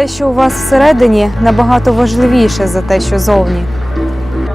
Те, що у вас всередині, набагато важливіше за те, що зовні.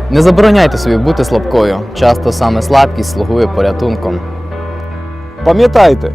Не забороняйте собі бути слабкою. Часто саме слабкість слугує порятунком. Пам'ятайте,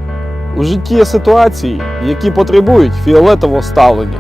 у житті є ситуації, які потребують фіолетового ставлення.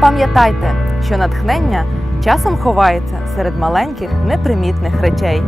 Пам'ятайте, що натхнення часом ховається серед маленьких непримітних речей.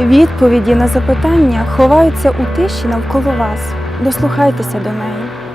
Відповіді на запитання ховаються у тиші навколо вас. Дослухайтеся до неї.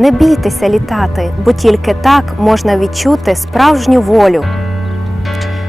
Не бійтеся літати, бо тільки так можна відчути справжню волю.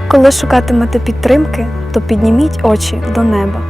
Коли шукатимете підтримки, то підніміть очі до неба.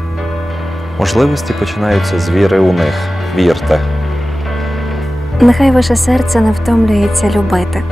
Можливості починаються з віри у них. Вірте. Нехай ваше серце не втомлюється любити.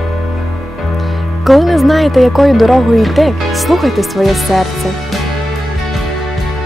Коли не знаєте, якою дорогою йти, слухайте своє серце.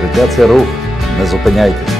Життя це рух. Не зупиняйтесь.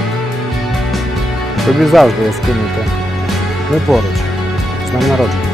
Тобі завжди є ким іти. Ми поруч. З нами народження.